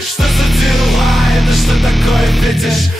Что за дела, это что такое фетиш?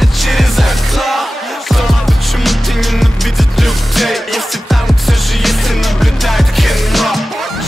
Смотрят через окно Кто, почему ты ненавидит людей? Если там все же есть и наблюдает кино.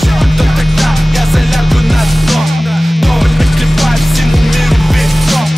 То тогда я залягу на дно. Довольно клепать всему миру бетон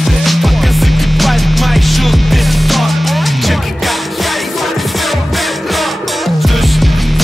Пока закипает моих шут бетон как я все бетон Душ,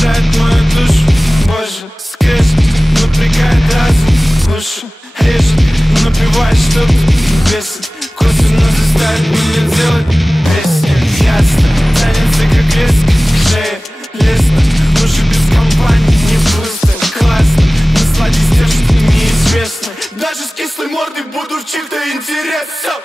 тает мою душу. Боже, скрежет, напрягает разум. Слушай, режет, напивает что-то Косвенно заставит меня делать песни. Ясно, тянется как к шее Лестно, уже без компании не пусто Классно, насладись тем, что неизвестно Даже с кислой мордой буду в чьих-то интересах.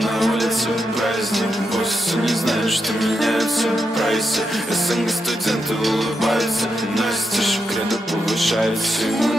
На улице праздник. Боссы не знают, что меняются прайсы СНГ студенты улыбаются. Настежь, кредо повышается гаснет